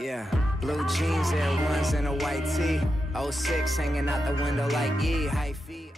Yeah, blue jeans, Air Ones, and a white tee. 06 hanging out the window like ye, high feet.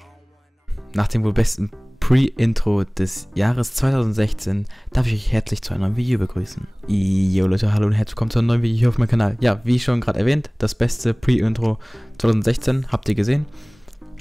Nach dem wohl besten Pre-Intro des Jahres 2016 darf ich euch herzlich zu einem neuen Video begrüßen. Yo Leute, hallo und herzlich willkommen zu einem neuen Video hier auf meinem Kanal. Ja, wie schon gerade erwähnt, das beste Pre-Intro 2016 habt ihr gesehen.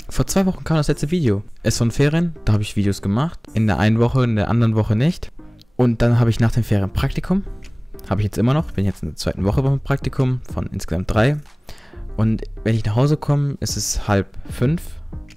Vor zwei Wochen kam das letzte Video. Es von Ferien, da habe ich Videos gemacht. In der einen Woche, in der anderen Woche nicht. Und dann habe ich nach den Ferien Praktikum. Habe ich jetzt immer noch. Bin jetzt in der zweiten Woche beim Praktikum von insgesamt drei. Und wenn ich nach Hause komme, ist es halb fünf.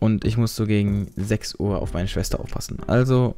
Und ich muss so gegen 6 Uhr auf meine Schwester aufpassen. Also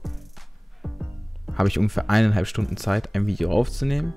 habe ich ungefähr eineinhalb Stunden Zeit, ein Video aufzunehmen,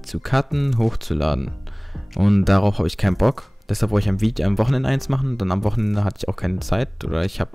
zu cutten, hochzuladen. Und darauf habe ich keinen Bock. Deshalb wollte ich am Video am Wochenende eins machen. Dann am Wochenende hatte ich auch keine Zeit. Oder ich habe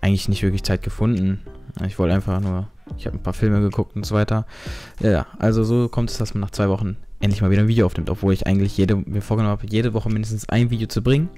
eigentlich nicht wirklich Zeit gefunden. Ich wollte einfach nur, ich habe ein paar Filme geguckt und so weiter. Ja, also so kommt es, dass man nach zwei Wochen endlich mal wieder ein Video aufnimmt, obwohl ich eigentlich jede, mir vorgenommen habe, jede Woche mindestens ein Video zu bringen.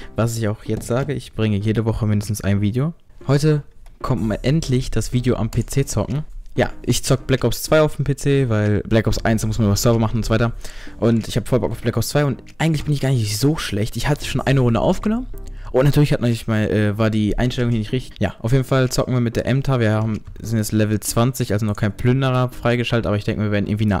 Was ich auch jetzt sage, ich bringe jede Woche mindestens ein Video. Heute kommt mal endlich das Video am PC zocken. Ja, ich zock Black Ops 2 auf dem PC, weil Black Ops 1, da muss man über Server machen und so weiter. Und ich habe voll Bock auf Black Ops 2 und eigentlich bin ich gar nicht so schlecht. Ich hatte schon eine Runde aufgenommen und natürlich hat natürlich mal, äh, war die Einstellung hier nicht richtig. Ja, auf jeden Fall zocken wir mit der MTA. Wir haben, sind jetzt Level 20, also noch kein Plünderer freigeschaltet, aber ich denke, wir werden irgendwie eine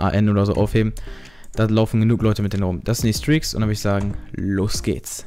AN oder so aufheben. Da laufen genug Leute mit denen rum. Das sind die Streaks und dann würde ich sagen, los geht's.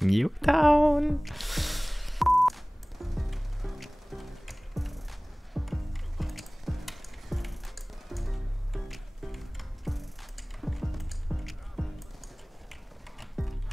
Newtown.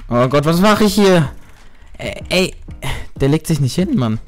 Oh Gott, was mache ich hier? Ey, ey, der legt sich nicht hin, Mann.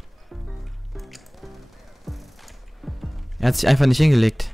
Er hat sich einfach nicht hingelegt.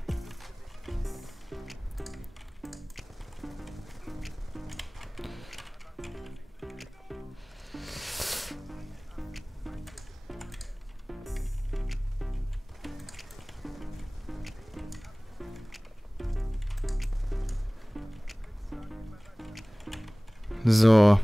So.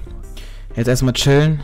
Jetzt erstmal chillen.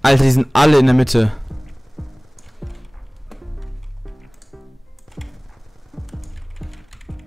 Alter, die sind alle in der Mitte.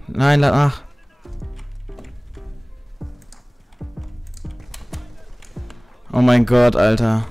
Nein, lad nach. Oh mein Gott, Alter.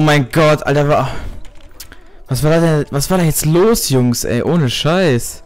Oh mein Gott, Alter, was war da denn, was war da jetzt los, Jungs, ey, ohne Scheiß.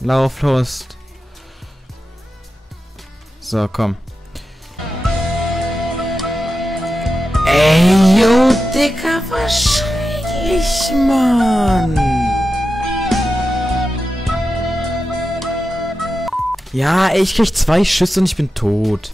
Lauf los. So, komm. Ey, yo, Dicker, wahrscheinlich, Mann. Ja, ey, ich krieg zwei Schüsse und ich bin tot.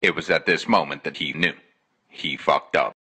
It was at this moment that he knew. He fucked up.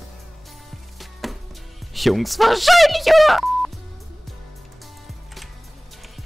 Jungs, wahrscheinlich, oder?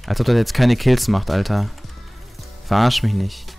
Als ob er jetzt keine Kills macht, Alter. Verarsch mich nicht.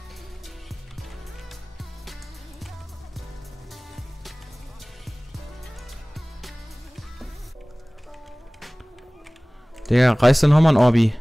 Der reißt dann nochmal ein Orbi.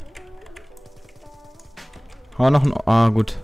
Hau noch ein... Ah, gut.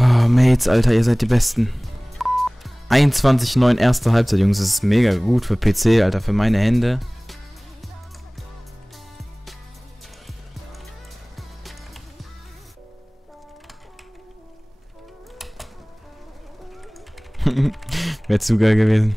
Oh, Mates, Alter, ihr seid die Besten. 21,9 erste Halbzeit, Jungs. Das ist mega gut für PC, Alter, für meine Hände. Wäre zu geil gewesen.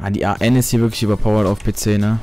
Ah, die AN ist hier wirklich überpowered auf PC, ne?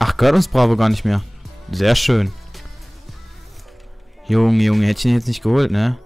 Ach, gehört uns Bravo gar nicht mehr. Sehr schön. Junge, Junge, hätte ich ihn jetzt nicht geholt, ne?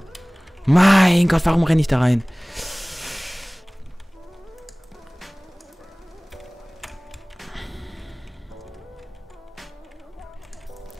Mein Gott, warum renne ich da rein?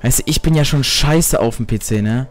Weißt du, ich bin ja schon scheiße auf dem PC, ne?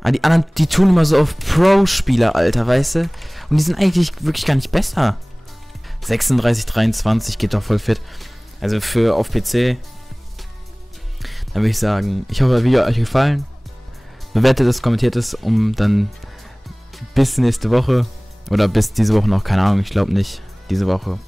Aber die anderen, die tun immer so auf Pro-Spieler, Alter, weißt du? Und die sind eigentlich wirklich gar nicht besser. 36, 23 geht doch voll fit. Also für auf PC. Dann würde ich sagen, ich hoffe, das Video hat euch gefallen. Bewertet es, kommentiert es, um dann bis nächste Woche oder bis diese Woche noch, keine Ahnung, ich glaube nicht, diese Woche.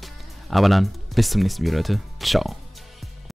Aber dann bis zum nächsten Video, Leute. Ciao.